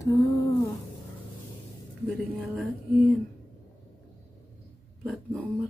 tuh biar nyalain plat nomor.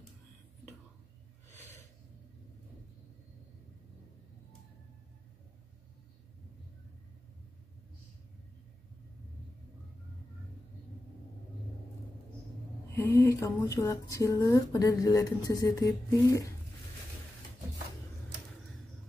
Hei, kamu culak cilek pada dilihatin CCTV.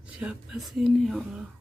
Siapa sih ini ya Allah?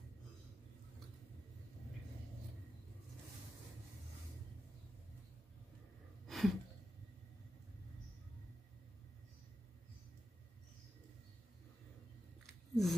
Z.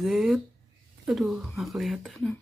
Aduh nggak kelihatan.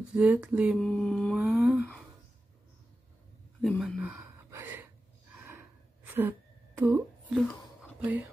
Z5 di mana apa sih satu aduh apa ya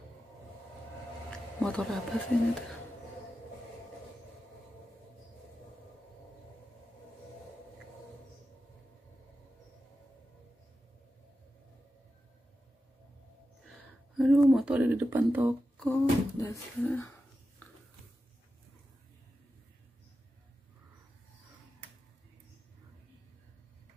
motor apa sih ini tuh aduh motor ada di depan toko. Dasar.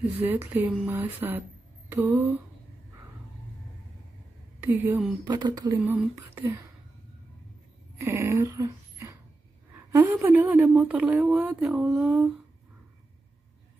Z51 34 atau 54 ya? R. Ah padahal ada motor lewat ya Allah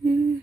Ih,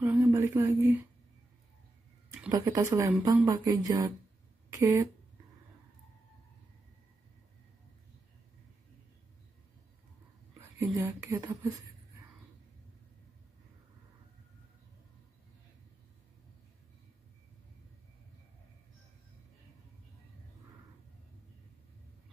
orangnya balik lagi. Pakai tas lempang pakai jaket. Pakai jaket apa sih?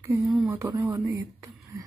Kayaknya motornya warna hitam ya.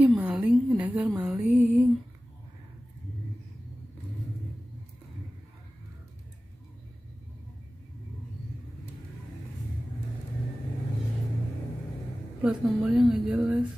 Iya maling, dasar maling. Plat nomornya nggak jelas.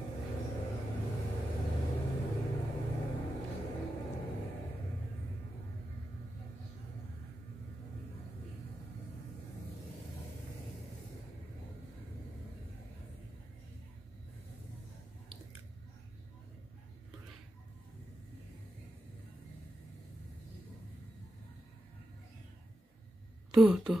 Tuh, tuh.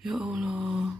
Ya Allah.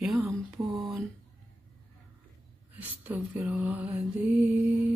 Ya ampun. Astagfirullahaladzim.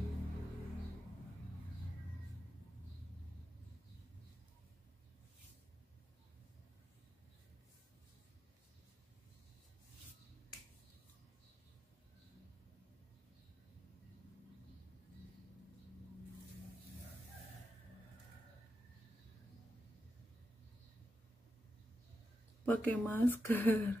Pakai masker.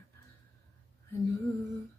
Aduh.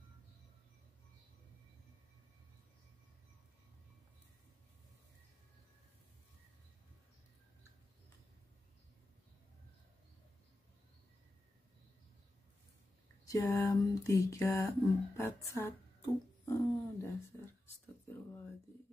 Jam 3.41 oh, dasar. Astagfirullahaladzim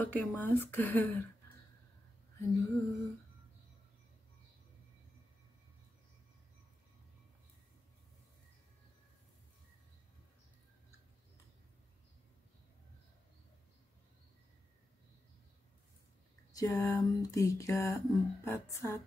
pakai masker. Aduh. Jam 3.41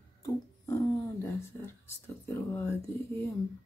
oh, dasar. Astagfirullahaladzim